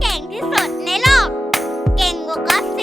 เก่งที่สุดในโลก เก่งกว่าก็อ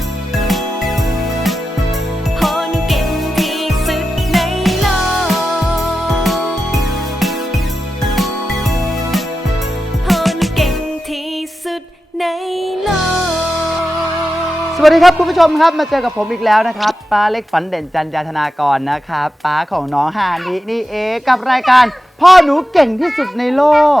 ครับคุณผู้ชมครับมาเจอกับผมอีกแล้วนะครับป้าเล็กฝันเด่นจันยาธนากรนะครับป้าของน้องฮานินี่เองกับรายการพ่อหนูเก่งที่สุดในโลก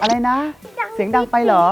อะไรนะ เสียงดังไปเหรอ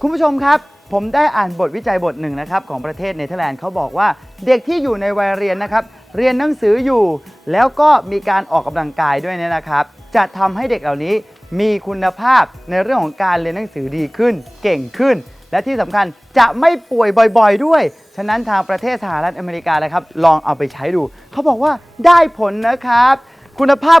คุณผู้ชมครับ ผมได้อ่านบทวิจัยบทหนึ่งนะครับของประเทศเนเธอร์แลนด์เขาบอกว่าเด็กที่อยู่ในวัยเรียนนะครับ เรียนหนังสืออยู่ แล้วก็มีการออกกำลังกายด้วยเนี่ยนะครับ จะทำให้เด็กเหล่านี้มีคุณภาพในเรื่องของการเรียนหนังสือดีขึ้น เก่งขึ้น และที่สำคัญจะไม่ป่วยบ่อยๆด้วย ฉะนั้นทางประเทศสหรัฐอเมริกานะครับ ลองเอาไปใช้ดู เขาบอกว่าได้ผลนะครับ คุณภาพ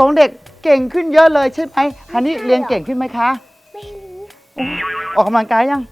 ของเด็กเก่งขึ้นเยอะเลยใช่ไหมฮันนี่เรียนเก่งขึ้นไหมคะ ไม่รู้ออกกำลังกายยัง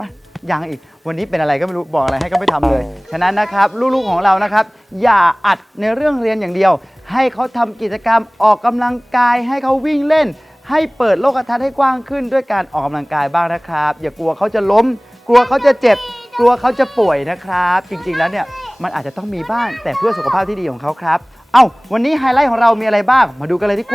มายังอีก วันนี้เป็นอะไรก็ไม่รู้ บอกอะไรให้ก็ไม่ทำเลย ฉะนั้นนะครับ ลูกๆของเรานะครับ อย่าอัดในเรื่องเรียนอย่างเดียว ให้เขาทำกิจกรรมออกกำลังกายให้เขาวิ่งเล่น ให้เปิดโลกทัศน์ให้กว้างขึ้นด้วยการออกกำลังกายบ้างนะครับ อย่ากลัวเขาจะล้ม กลัวเขาจะเจ็บ กลัวเขาจะป่วยนะครับ จริงๆแล้วเนี่ยมันอาจจะต้องมีบ้างแต่เพื่อสุขภาพที่ดีของเขาครับ เอ้าวันนี้ไฮไลท์ของเรามีอะไรบ้าง มาดูกันเลยดีก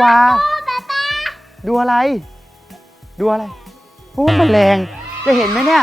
ว่า ดูอะไร ดูอะไรโอ้แมลงจะเห็นไหมเนี่ย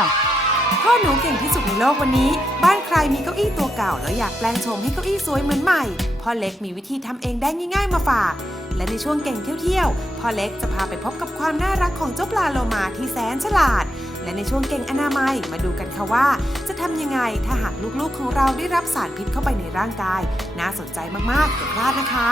พ่อหนูเก่งที่สุดในโลกวันนี้ บ้าน ใครมีเก้าอี้ตัวเก่าแล้วอยากแปลงโฉมให้เก้าอี้สวยเหมือนใหม่ พ่อเล็กมีวิธีทำเองได้ง่ายๆมาฝาก และในช่วงเก่งเที่ยวๆ พ่อเล็กจะพาไปพบกับความน่ารักของเจ้าปลาโลมาที่แสนฉลาด และในช่วงเก่งอนามัยมาดูกันค่ะว่า จะทำยังไงถ้าหากลูกๆของเราได้รับสารพิษเข้าไปในร่างกาย น่าสนใจมากๆอย่าพลาดนะคะ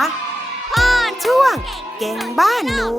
พ่อช่วง เก่งบ้านหนู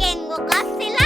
เก่งกว่าก็อดซิลล่า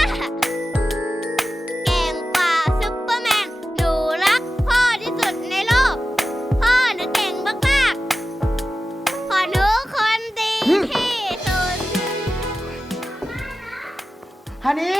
ฮันนี่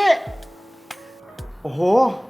โอ้โห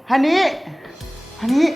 ฮันนี่ฮันนี่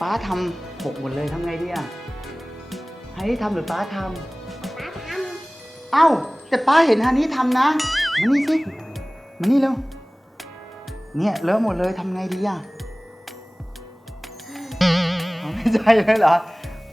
ป้าทำหกหมดเลยทำไงดีอะฮันนี่ทำหรือป้าทำเอ้า แต่ป้าเห็นฮันนี่ทำนะมานี่สิมานี่เร็ว เนี่ยเลอะหมดเลยทำไงดีอะอ๋อไม่ใช่เลยเหรอ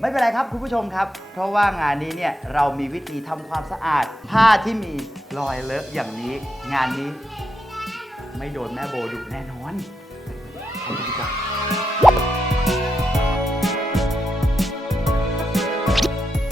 ไม่เป็นไรครับคุณผู้ชมครับ เพราะว่างานนี้เนี่ยเรามีวิธีทำความสะอาด ผ้าที่มีรอยเลอะอย่างนี้ งานนี้ ไม่โดนแม่โบดุแน่นอนไปดูดีกว่า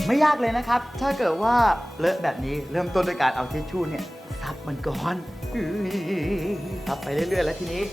ไม่ยากเลยนะครับ ถ้าเกิดว่าเลอะแบบนี้เริ่มต้นด้วยการเอาทิชชู่เนี่ยซับมันก่อนอื้อซับไปเรื่อยๆ แล้วทีนี้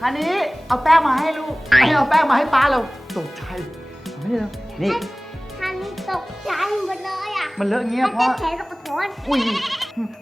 ฮันนี้เอาแป้งมาให้ลูกให้เอาแป้งมาให้ป้าเราตกใจ เอาไม่ได้เลยนี่ทันตกใจหมดเลยอะมันเลอะเงี้ยมันเพจะราะแขนกระโถนอุ้ย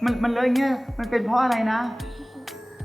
มันมันเลยเงี้ยมันเป็นเพราะอะไรนะ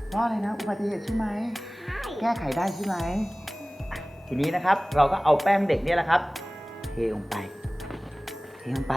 เพราะอะไรนะ อุบัติเหตุใช่ไหมแก้ไขได้ใช่ไหมอะทีนี้นะครับเราก็เอาแป้งเด็กเนี่ยแหละครับ เทลงไป เทลงไป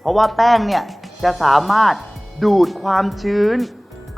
เพราะว่าแป้งเนี่ยจะสามารถดูดความชื้น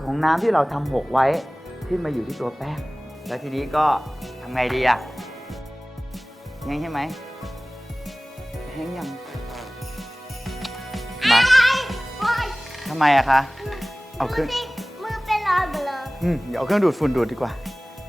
ของน้ำที่เราทำหกไว้ขึ้นมาอยู่ที่ตัวแป้ง แล้วทีนี้ก็ทำไงดีอะแห้งใช่ไหมแห้งยัง มาโอ๊ยทำไมอะคะ เอาเครื่องมืมือเป็นรอยหมดเลยอืมเดี๋ยวเอาเครื่องดูดฝุ่นดูดดีกว่า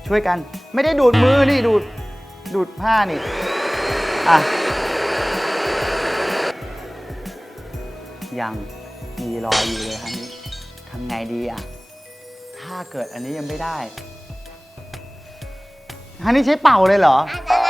ช่วยกัน ไม่ได้ดูดมือนี่ดูด ดูดผ้านี่ อะ ยังมีรอยอยู่เลยครั้งนี้ทำไงดีอะ ถ้าเกิดอันนี้ยังไม่ได้ฮันนี่ใช้เป่าเลยเหรออาจจะละยังรอกเลยนี่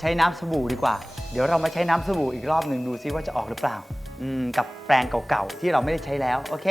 ใช้น้ำสบู่ดีกว่า เดี๋ยวเรามาใช้น้ำสบู่อีกรอบหนึ่งดูซิว่าจะออกหรือเปล่าอืมกับแปรงเก่าๆที่เราไม่ได้ใช้แล้ว โอเค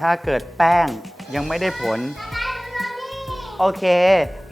ถ้าเกิดแป้งยังไม่ได้ผล โอเค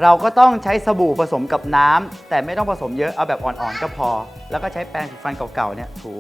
เราก็ต้องใช้สบู่ผสมกับน้ำแต่ไม่ต้องผสมเยอะเอาแบบอ่อนๆก็พอ แล้วก็ใช้แปรงสีฟันเก่าๆเนี่ยถู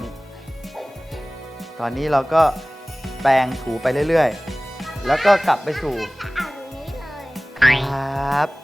นี่ตอนนี้เราก็แปรงถูไปเรื่อยๆ แล้วก็กลับไปสู่ อ่านนี้เลย ครับ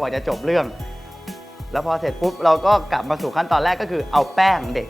กว่าจะจบเรื่อง แล้วพอเสร็จปุ๊บเราก็กลับมาสู่ขั้นตอนแรกก็คือเอาแป้งเด็ก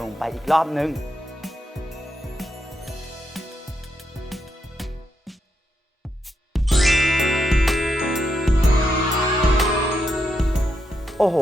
ลงไปอีกรอบนึงโอ้โห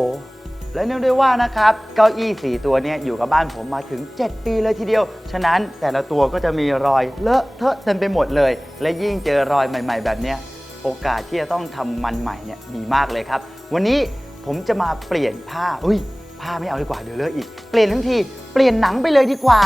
และเนื่องด้วยว่านะครับ เก้าอี้สีตัวนี้อยู่กับบ้านผมมาถึง 7 ปีเลยทีเดียว ฉะนั้นแต่ละตัวก็จะมีรอยเลอะเทอะเต็มไปหมดเลย และยิ่งเจอรอยใหม่ ๆ แบบเนี้ย โอกาสที่จะต้องทำมันใหม่เนี่ยมีมากเลยครับ วันนี้ผมจะมาเปลี่ยนผ้าอุ้ยผ้าไม่เอาดีกว่าเดี๋ยวเลอะอีก เปลี่ยนทั้งทีเปลี่ยนหนังไปเลยดีกว่า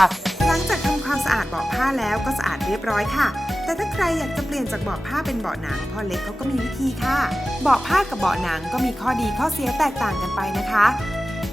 หลังจากทำความสะอาดเบาะผ้าแล้วก็สะอาดเรียบร้อยค่ะ แต่ถ้าใครอยากจะเปลี่ยนจากเบาะผ้าเป็นเบาะหนังพ่อเล็กเขาก็มีวิธีค่ะ เบาะผ้ากับเบาะหนังก็มีข้อดีข้อเสียแตกต่างกันไปนะคะ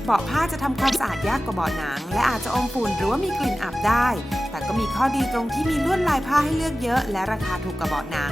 เบาะผ้าจะทำความสะอาดยากกว่าเบาะหนัง และอาจจะอมฝุ่นหรือว่ามีกลิ่นอับได้ แต่ก็มีข้อดีตรงที่มีลวดลายผ้าให้เลือกเยอะ และราคาถูกกว่าเบาะหนัง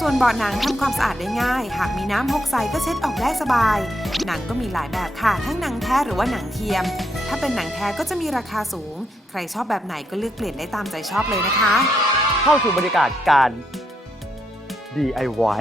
ส่วนเบาะหนังทำความสะอาดได้ง่าย หากมีน้ำหกใสก็เช็ดออกได้สบาย หนังก็มีหลายแบบค่ะ ทั้งหนังแท้หรือว่าหนังเทียม ถ้าเป็นหนังแท้ก็จะมีราคาสูง ใครชอบแบบไหนก็เลือกเปลี่ยนได้ตามใจชอบเลยนะคะ เข้าสู่บรรยากาศการ DIY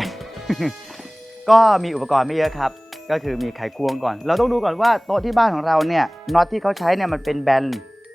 ก็มีอุปกรณ์ไม่เยอะครับ ก็คือมีไขควงก่อน เราต้องดูก่อนว่าโต๊ะที่บ้านของเราเนี่ยน็อตที่เขาใช้เนี่ยมันเป็นแบน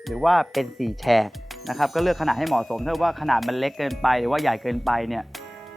หรือว่าเป็นสี่แฉกนะครับก็เลือกขนาดให้เหมาะสมถ้าว่าขนาดมันเล็กเกินไป หรือว่าใหญ่เกินไปเนี่ย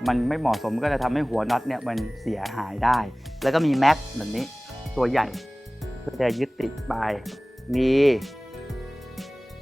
มันไม่เหมาะสมก็จะทำให้หัวน็อตเนี่ยมันเสียหายได้ แล้วก็มีแม็กแบบนี้ตัวใหญ่เพื่อจะยึดติดไปมี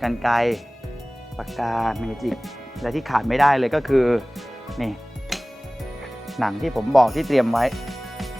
กันไกปากกาเมจิกและที่ขาดไม่ได้เลยก็คือนี่หนังที่ผมบอกที่เตรียมไว้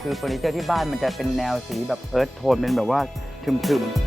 คือเฟอร์นิเจอร์ที่บ้านมันจะเป็นแนวสีแบบเอิร์ธโทนเป็นแบบว่าทึมๆ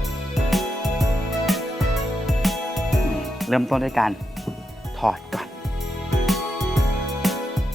เริ่มต้นด้วยการถอดก่อน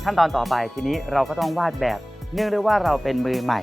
ขั้นตอนต่อไปทีนี้เราก็ต้องวาดแบบ เนื่องด้วยว่าเราเป็นมือใหม่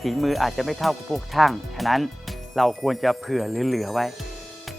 ฝีมืออาจจะไม่เท่ากับพวกช่าง ฉะนั้นเราควรจะเผื่อหรือเหลือไว้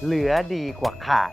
เหลือดีกว่าขาด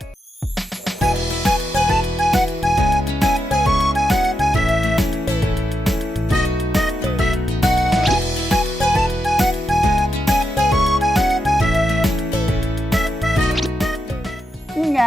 นี่ไง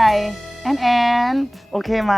แอนแอน โอเคไหม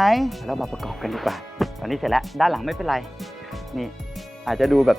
เรามาประกอบกันดีกว่าต อนนี้เสร็จแล้วด้านหลังไม่เป็นไร นี่อาจจะดูแบบ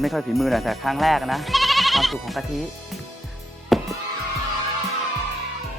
ไม่ค่อยฝีมือหน่อยแต่ครั้งแรกนะความสุขของกะทิ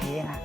เฮ้นะ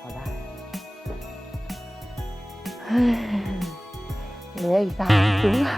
พอได้เฮ้ยเหลืออีกสามตัว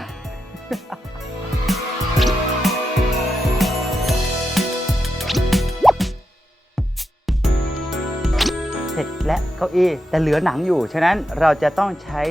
เก้าอี้ แต่เหลือหนังอยู่ ฉะนั้นเราจะต้องใช้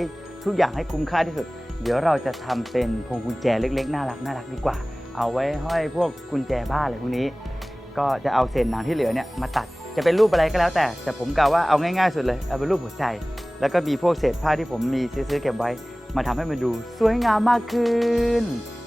ทุกอย่างให้คุ้มค่าที่สุด เดี๋ยวเราจะทำเป็นพวงกุญแจเล็กๆ น่ารักน่ารักดีกว่า เอาไว้ห้อยพวกกุญแจบ้านอะไรพวกนี้ ก็จะเอาเศษหนังที่เหลือเนี่ยมาตัด จะเป็นรูปอะไรก็แล้วแต่ แต่ผมกล่าวว่าเอาง่ายๆสุดเลย เอาเป็นรูปหัวใจ แล้วก็มีพวกเศษผ้าที่ผมมีซื้อเก็บไว้ มาทำให้มันดูสวยงามมากขึ้น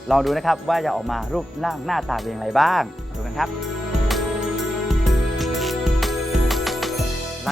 ลองดูนะครับว่าจะออกมารูปร่างหน้าตาเป็นอย่างไรบ้าง ดูกันครับ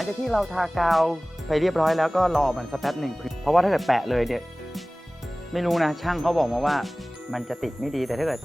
งจากที่เราทากาวไปเรียบร้อยแล้วก็รอมันสักแป๊บหนึ่งเพราะว่าถ้าเกิดแปะเลยเนี่ยไม่รู้นะช่างเขาบอกมาว่า มันจะติดไม่ดีแต่ถ้าเกิด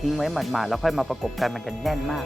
ทิ้งไว้หมาดๆแล้วค่อยมาประกบกันมันจะแน่นมาก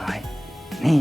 ร้อยนี่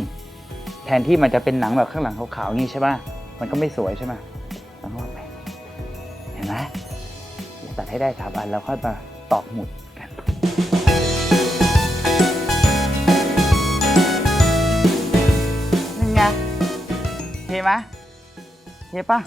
แทนที่มันจะเป็นหนังแบบข้างหลังขาวๆนี่ใช่ป่ะมันก็ไม่สวยใช่ไหมหลังว่าไปเห็นไหมตัดให้ได้สามอันแล้วค่อยมาตอกหมุด ไหมโอเคปะ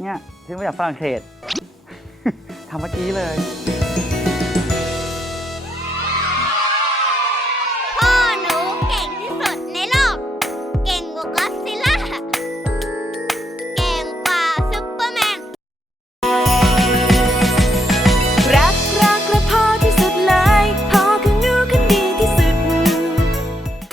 เนี่ยซื้อมาจากฝรั่งเศสทำเมื่อกี้เลย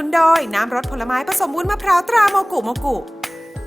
นับสนุนโดยน้ำรสผลไม้ผสมวุ้นมะพร้าวตราโมกุโมกุ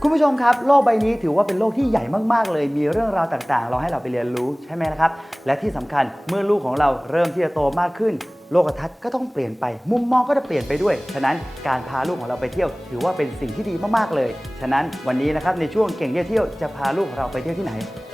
คุณผู้ชมครับโลกใบนี้ถือว่าเป็นโลกที่ใหญ่มากๆ เลย มีเรื่องราวต่างๆ เราให้เราไปเรียนรู้ใช่ไหมนะครับ และที่สำคัญเมื่อลูกของเราเริ่มที่จะโตมากขึ้น โลกทัศน์ก็ต้องเปลี่ยนไป มุมมองก็จะเปลี่ยนไปด้วย ฉะนั้นการพาลูกของเราไปเที่ยว ถือว่าเป็นสิ่งที่ดีมากๆเลย ฉะนั้นวันนี้นะครับในช่วงเก่งเที่ยวจะพาลูกของเราไปเที่ยวที่ไหน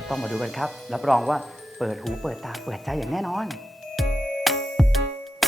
ต้องมาดูกันครับรับรองว่าเปิดหูเปิดตาเปิดใจอย่างแน่นอน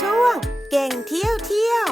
ช่วงเก่งเที่ยวเที่ยว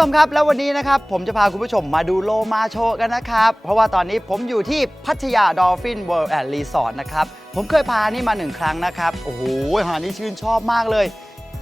ผู้ชมครับแล้ววันนี้นะครับผมจะพาคุณผู้ชมมาดูโลมาโชว์กันนะครับ เพราะว่าตอนนี้ผมอยู่ที่พัทยาดอลฟินเวิลด์แอนด์รีสอร์ทนะครับ ผมเคยพานี่มาหนึ่งครั้งนะครับ โอ้โหหานี่ชื่นชอบมากเลย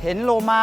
เห็นโลมา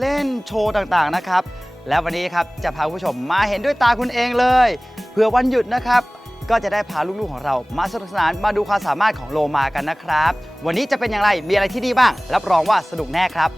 เล่นโชว์ต่างๆนะครับ และวันนี้ครับจะพาคุณผู้ชมมาเห็นด้วยตาคุณเองเลย เพื่อวันหยุดนะครับ ก็จะได้พาลูกๆของเรา มาสนุกสนานมาดูความสามารถของโลมากันนะครับ วันนี้จะเป็นอย่างไรมีอะไรที่ดีบ้าง รับรองว่าสนุกแน่ครับ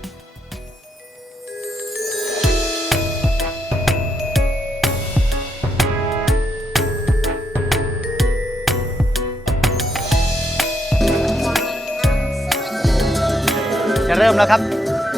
มแล้วครับ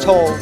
โชว์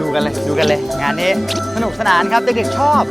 ดูกันเลย ดูกันเลย งานนี้สนุกสนานครับ เด็กๆชอบ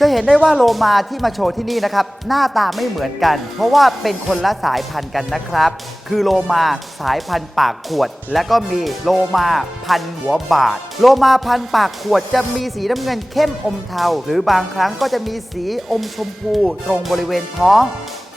จะเห็นได้ว่าโลมาที่มาโชว์ที่นี่นะครับ หน้าตาไม่เหมือนกัน เพราะว่าเป็นคนละสายพันธุ์กันนะครับ คือโลมาสายพันธุ์ปากขวด และก็มีโลมาพันธุ์หัวบาดโลมาพันธุ์ปากขวดจะมีสีน้ำเงินเข้มอมเทา หรือบางครั้งก็จะมีสีอมชมพูตรงบริเวณท้อง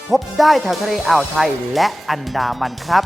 พบได้แถวทะเลอ่าวไทยและอันดามันครับ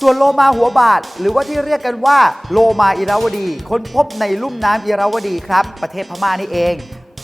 ส่วนโลมาหัวบาดหรือว่าที่เรียกกันว่า โลมาอิราวดี ค้นพบในลุ่มน้ำอิราวดีครับ ประเทศพม่านี่เอง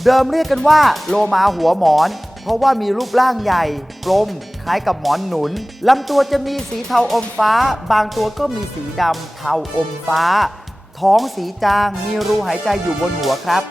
เดิมเรียกกันว่าโลมาหัวหมอน เพราะว่ามีรูปร่างใหญ่ กลม คล้ายกับหมอนหนุนลำตัวจะมีสีเทาอมฟ้า บางตัวก็มีสีดำเทาอมฟ้า ท้องสีจาง มีรูหายใจอยู่บนหัวครับ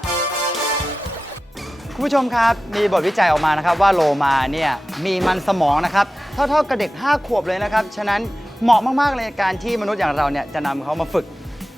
คุณผู้ชมครับ มีบทวิจัยออกมานะครับว่าโลมาเนี่ยมีมันสมองนะครับเท่าๆกับเด็ก 5 ขวบเลยนะครับ ฉะนั้นเหมาะมากๆเลยการที่มนุษย์อย่างเราเนี่ยจะนำเขามาฝึก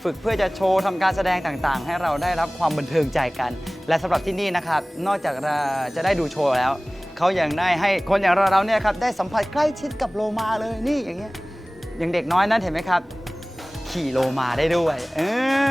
ฝึกเพื่อจะโชว์ทำการแสดงต่างๆ ให้เราได้รับความบันเทิงใจกัน และสำหรับที่นี่นะครับ นอกจากจะได้ดูโชว์แล้ว เขายังได้ให้คนอย่างเราๆเนี่ยครับได้สัมผัสใกล้ชิดกับโลมาเลยนี่อย่างเงี้ยอย่างเด็กน้อยนั้นเห็นไหมครับ ขี่โลมาได้ด้วยเอ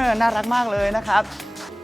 อน่ารักมากเลยนะครับ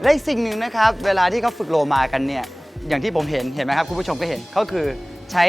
และอีกสิ่งหนึ่งนะครับ เวลาที่เขาฝึกโลมากันเนี่ยอย่างที่ผมเห็นเห็นไหมครับคุณผู้ชมก็เห็นเขาคือใช้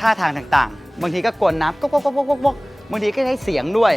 ท่าทางต่างๆ บางทีก็กวนน้ำก๊กก๊กก๊กก๊กก๊กก๊กบางทีก็ใช้เสียงด้วย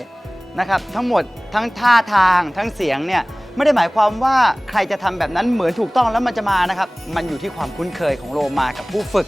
นะครับ ทั้งหมดทั้งท่าทางทั้งเสียงเนี่ย ไม่ได้หมายความว่าใครจะทำแบบนั้นเหมือนถูกต้องแล้วมันจะมานะครับ มันอยู่ที่ความคุ้นเคยของโลมากับผู้ฝึก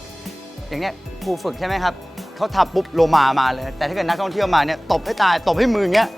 อย่างเนี้ยครูฝึกใช่ไหมครับเขาทำปุ๊บโลมามาเลย แต่ถ้าเกิดนักท่องเที่ยวมาเนี่ยตบให้ตายตบให้มืออย่างเงี้ย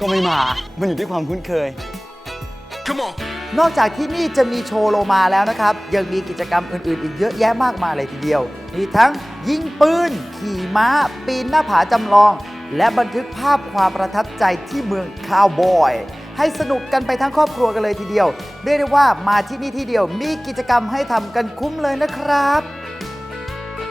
ก็ไม่มา มันอยู่ที่ความคุ้นเคย นอกจากที่นี่จะมีโชว์โลมาแล้วนะครับ ยังมีกิจกรรมอื่นๆ อีกเยอะแยะมากมายเลยทีเดียวมีทั้งยิงปืน ขี่ม้า ปีนหน้าผาจำลอง และบันทึกภาพความประทับใจที่เมืองคาวบอย ให้สนุกกันไปทั้งครอบครัวกันเลยทีเดียว เรียกได้ว่ามาที่นี่ที่เดียวมีกิจกรรมให้ทำกันคุ้มเลยนะครับ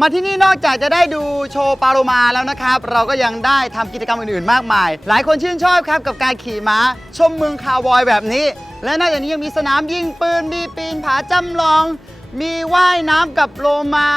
มาที่นี่นอกจากจะได้ดูโชว์ปลาโลมาแล้วนะครับ เราก็ยังได้ทำกิจกรรมอื่นๆ มากมาย หลายคนชื่นชอบครับกับการขี่ม้า ชมเมืองคาวบอยแบบนี้ และนอกจากนี้ยังมีสนามยิงปืนมีปีนผาจำลอง มีว่ายน้ำกับโลมา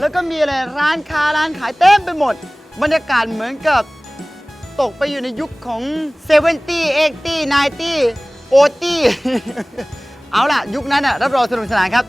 แล้วก็มีอะไรร้านค้าร้านขายเต็มไปหมด บรรยากาศเหมือนกับ ตกไปอยู่ในยุคของ 70 80 90 o t เอาล่ะ ยุคนั้นอะรับรองสนุกสนานครับ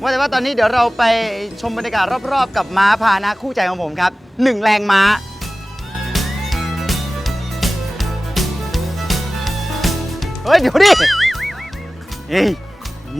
ว่าแต่ว่าตอนนี้เดี๋ยวเราไปชมบรรยากาศรอบๆ กับม้าพานะคู่ใจของผมครับหนึ่งแรงม้าเฮ้ยเดี๋ยวดิเฮ้ย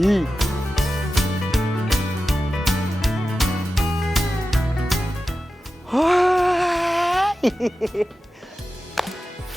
นี่เฮ้ย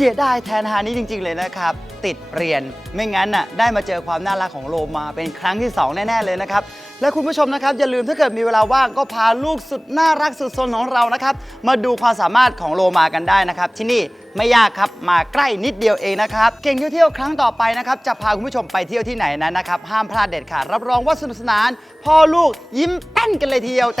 สียดายแทนฮานี้จริง ๆ เลยนะครับ ติดเรียนไม่งั้นน่ะได้มาเจอความน่ารักของโลมาเป็นครั้งที่ 2 แน่ ๆ เลยนะครับ และคุณผู้ชมนะครับ อย่าลืมถ้าเกิดมีเวลาว่างก็พาลูกสุดน่ารักสุดซนของเรานะครับ มาดูความสามารถของโลมากันได้นะครับ ที่นี่ไม่ยากครับมาใกล้นิดเดียวเองนะครับ เก่งเที่ยวครั้งต่อไปนะครับ จะพาคุณผู้ชมไปเที่ยวที่ไหนนั้นนะครับห้ามพลาดเด็ดขาดรับรองว่าสนุกสนาน พ่อลูกยิ้มแป้นกันเลยทีเดียว แ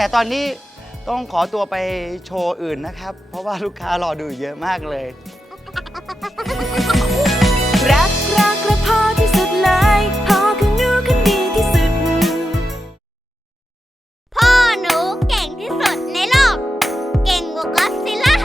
ต่ตอนนี้ต้องขอตัวไปโชว์อื่นนะครับเพราะว่าลูกค้ารอดูเยอะมากเลย พ่อที่สุดเลยพ่อของหนูคนดีที่สุด พ่อหนูเก่งที่สุดในโลก เก่งกว่าก็อดซิลล่า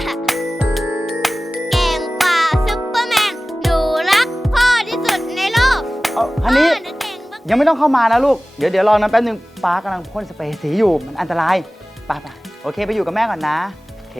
เก่งกว่าซุปเปอร์แมน หนูรักพ่อที่สุดในโลกเอาฮันพ่นี้อหนูเก่งมากยังไม่ต้องเข้ามานะลูก เดี๋ยวเดี๋ยวรอนะแป๊บนึงป้ากำลังพ่นสเปรย์สีอยู่ มันอันตรายไป้าป้าโอเคไปอยู่กับแม่ก่อนนะ โอเค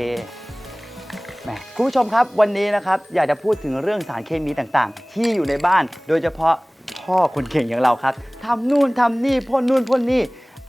แหมคุณผู้ชมครับวันนี้นะครับอยากจะพูดถึงเรื่องสารเคมีต่างๆ ที่อยู่ในบ้าน โดยเฉพาะพ่อคนเก่งอย่างเราครับทำนู่นทำนี่พ่นนู่นพ่นนี่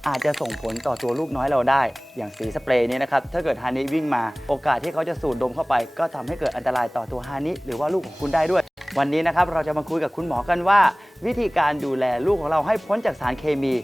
อาจจะส่งผลต่อตัวลูกน้อยเราได้ อย่างสีสเปรย์นี้นะครับ ถ้าเกิดฮานิวิ่งมา โอกาสที่เขาจะสูดดมเข้าไป ก็ทำให้เกิดอันตรายต่อตัวฮานิหรือว่าลูกของคุณได้ด้วย วันนี้นะครับเราจะมาคุยกับคุณหมอกันว่า วิธีการดูแลลูกของเราให้พ้นจากสารเคมี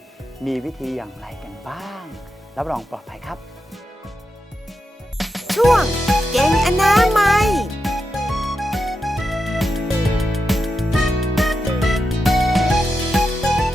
มีวิธีอย่างไรกันบ้าง รับรองปลอดภัยครับ ช่วง เก่งอนามัย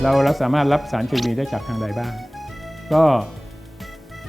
เราเราสามารถรับสารเคมีได้จากทางใดบ้าง ก็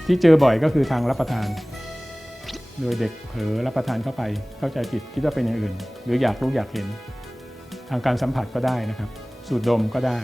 ที่เจอบ่อยก็คือทางรับประทาน โดยเด็กเผลอรับประทานเข้าไปเข้าใจผิดคิดว่าเป็นอย่างอื่น หรืออยากรู้อยากเห็น ทางการสัมผัสก็ได้นะครับ สูดดมก็ได้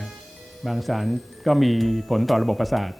บางสารก็มีผลต่อระบบประสาท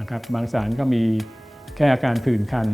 นะครับบางสารก็มีแค่อาการผื่นคัน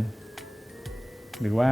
หรือว่า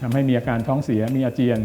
ทำให้มีอาการท้องเสีย มีอาเจียน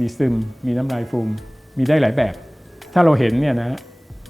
มีซึม มีน้ำลายฟูม มีได้หลายแบบ ถ้าเราเห็นเนี่ยนะ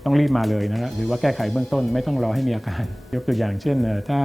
ต้องรีบมาเลยนะหรือว่าแก้ไขเบื้องต้นไม่ต้องรอให้มีอาการ ยกตัวอย่างเช่น ถ้า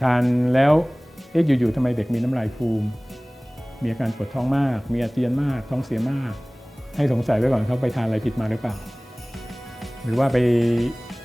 ทานแล้วเอ๊ะอยู่ๆทำไมเด็กมีน้ำลายฟูม มีอาการปวดท้องมาก มีอาเจียนมาก ท้องเสียมาก ให้สงสัยไว้ก่อนเขาไปทานอะไรผิดมาหรือเปล่า หรือว่าไป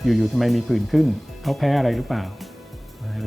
อยู่ๆทำไมมีผื่นขึ้นเขาแพ้อะไรหรือเปล่า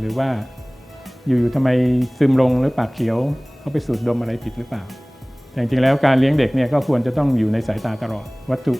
หรือว่า อยู่ๆทำไมซึมลงหรือปากเขียวเขาไปสูดดมอะไรผิดหรือเปล่า แต่จริงๆแล้วการเลี้ยงเด็กเนี่ยก็ควรจะต้องอยู่ในสายตาตลอด วัตถุ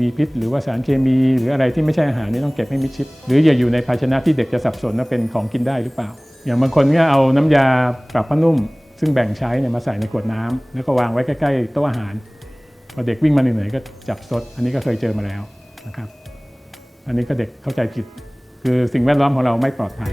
มีพิษ หรือว่าสารเคมี หรืออะไรที่ไม่ใช่อาหารนี่ต้องเก็บให้มิดชิด หรืออย่าอยู่ในภาชนะที่เด็กจะสับสนว่าเป็นของกินได้หรือเปล่า อย่างบางคนก็เอาน้ำยาปรับผ้านุ่ม ซึ่งแบ่งใช้เนี่ยมาใส่ในขวดน้ำแล้วก็วางไว้ใกล้ๆโต๊ะอาหารพอเด็กวิ่งมาเหนื่อยๆก็จับซดอันนี้ก็เคยเจอมาแล้วนะครับ อันนี้ก็เด็กเข้าใจผิด คือสิ่งแวดล้อมของเราไม่ปลอดภัย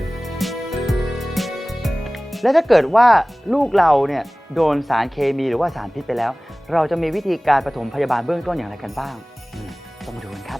และถ้าเกิดว่าลูกเราเนี่ยโดนสารเคมีหรือว่าสารพิษไปแล้ว เราจะมีวิธีการปฐมพยาบาลเบื้องต้นอย่างไรกันบ้างอืมต้องมาดูกันครับ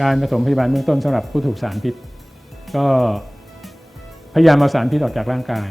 การผสมพยาบาลเบื้องต้นสำหรับผู้ถูกสารพิษ ก็พยายามเอาสารพิษออกจากร่างกาย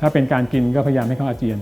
ถ้าเป็นการกินก็พยายามให้เขาอาเจียน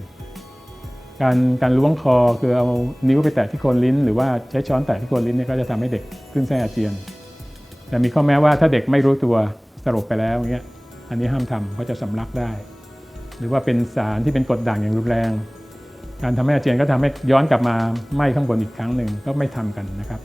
การการล้วงคอคือเอานิ้วไปแตะที่โคนลิ้น หรือว่าใช้ช้อนแตะที่โคนลิ้นเนี่ยก็จะทำให้เด็กขึ้นไส้อาเจียน แต่มีข้อแม้ว่าถ้าเด็กไม่รู้ตัวสลบไปแล้วอย่างเงี้ย อันนี้ห้ามทำเพราะจะสำลักได้ หรือว่าเป็นสารที่เป็นกรดด่างอย่างรุนแรง การทำให้อาเจียนก็ทำให้ย้อนกลับมาไหม้ข้างบนอีกครั้งหนึ่งก็ไม่ทำกันนะครับ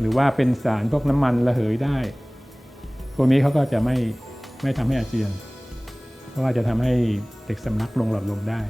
หรือว่าเป็นสารพวกน้ำมันระเหยได้ พวกนี้เขาก็จะไม่ไม่ทำให้อาเจียน เพราะว่าจะทำให้เด็กสำลักลงหลอดลมได้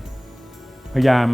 พยายาม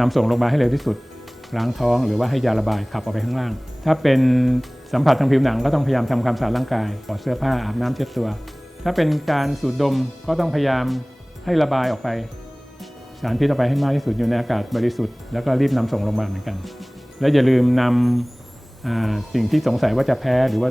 นำส่งโรงพยาบาลให้เร็วที่สุดล้างท้องหรือว่าให้ยาระบายขับออกไปข้างล่าง ถ้าเป็นสัมผัสทางผิวหนังก็ต้องพยายามทำความสะอาดร่างกายถอดเสื้อผ้าอาบน้ำเช็ดตัว ถ้าเป็นการสูดดมก็ต้องพยายามให้ระบายออกไป สารพิษออกไปให้มากที่สุดอยู่ในอากาศบริสุทธิ์แล้วก็รีบนำส่งโรงพยาบาลเหมือนกัน และอย่าลืมนำอ่าสิ่งที่สงสัยว่าจะแพ้หรือว่า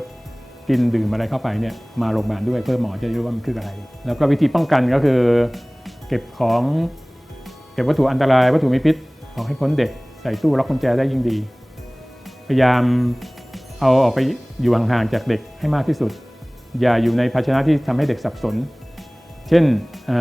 กินดื่มอะไรเข้าไปเนี่ยมาโรงพยาบาลด้วยเพื่อหมอจะรู้ว่ามันคืออะไร แล้วก็วิธีป้องกันก็คือ เก็บของเก็บวัตถุอันตรายวัตถุมีพิษออกให้พ้นเด็กใส่ตู้ล็อกกุญแจได้ยิ่งดี พยายามเอาออกไปอยู่ห่างๆจากเด็กให้มากที่สุด อย่าอยู่ในภาชนะที่ทำให้เด็กสับสน เช่นอ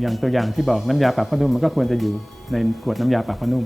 อย่างตัวอย่างที่บอกน้ำยาปรับผ้านุ่มมันก็ควรจะอยู่ในขวดน้ำยาปรับผ้านุ่ม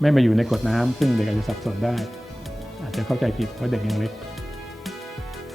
ไม่มาอยู่ในขวดน้ำซึ่งเด็กอาจจะสับสนได้ อาจจะเข้าใจผิดเพราะเด็กยังเล็ก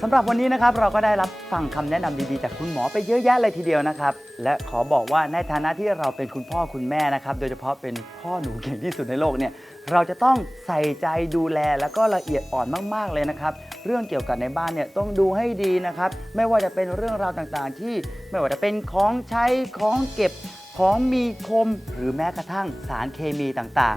สำหรับวันนี้นะครับเราก็ได้รับฟังคำแนะนำดีๆจากคุณหมอไปเยอะแยะเลยทีเดียวนะครับ และขอบอกว่าในฐานะที่เราเป็นคุณพ่อคุณแม่นะครับ โดยเฉพาะเป็นพ่อหนูเก่งที่สุดในโลกเนี่ยเราจะต้องใส่ใจดูแลแล้วก็ละเอียดอ่อนมากๆเลยนะครับ เรื่องเกี่ยวกับในบ้านเนี่ยต้องดูให้ดีนะครับ ไม่ว่าจะเป็นเรื่องราวต่างๆ ที่ไม่ว่าจะเป็นของใช้ของเก็บของมีคมหรือแม้กระทั่งสารเคมีต่าง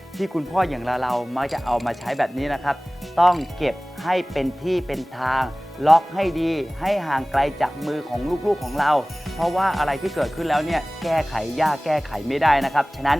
ๆ ที่คุณพ่ออย่างเราเรามักจะเอามาใช้แบบนี้นะครับ ต้องเก็บให้เป็นที่เป็นทาง ล็อกให้ดี ให้ห่างไกลจากมือของลูกๆของเรา เพราะว่าอะไรที่เกิดขึ้นแล้วเนี่ยแก้ไขยากแก้ไขไม่ได้นะครับ ฉะนั้น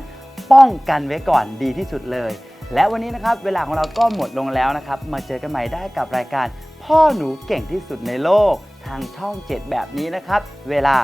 ป้องกันไว้ก่อนดีที่สุดเลย และวันนี้นะครับเวลาของเราก็หมดลงแล้วนะครับ มาเจอกันใหม่ได้กับรายการ พ่อหนูเก่งที่สุดในโลก ทางช่อง 7 แบบนี้นะครับ เวลา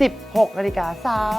16นาฬิกา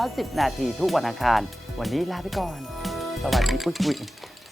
30นาทีทุกวันอังคาร วันนี้ลาไปก่อน สวัสดีอุ้ยอุ้ย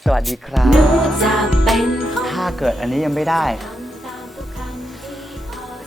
สวัสดีครับ หนูจะเป็นคนถ้าเกิดอันนี้ยังไม่ได้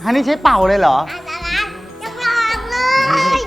อันนี้ใช้เป่าเลยเหรออันนั้นยังหลอกเลยแห้ง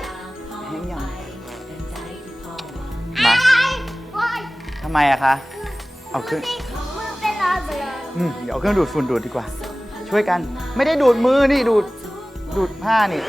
ยังใจที่พ่อหวังมาโอ้ยทำไมอะคะ เอาเครื่องมือเป็นรอยไปเลยอืมเดี๋ยวเอาเครื่องดูดฝุ่นดูดดีกว่า ช่วยกัน ไม่ได้ดูดมือนี่ดูดดูดผ้านี่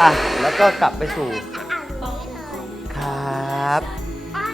อะ แล้วก็กลับไปสู่ อ่านนี้เลยครับ อะ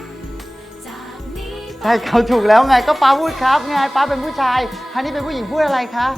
จากนี้ใช่เขาถูกแล้วไงก็ป้าพูดครับไงป้าเป็นผู้ชายฮันนี่เป็นผู้หญิงพูดอะไรคะ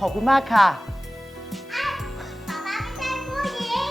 ขอบคุณมากค่ะ ป๊าป๊าไม่ใช่ผู้หญิง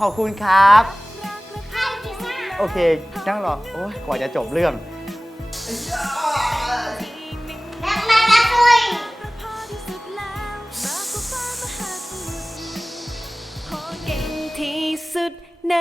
ขอบคุณครับให้จริงอะโอเค นั่งรอ โอ้ยกว่าจะจบเรื่องแม่แม่แม่คุยพอที่สุดแล้วมากกว่าฟ้ามหาสมุทรพอเก่งที่สุดใน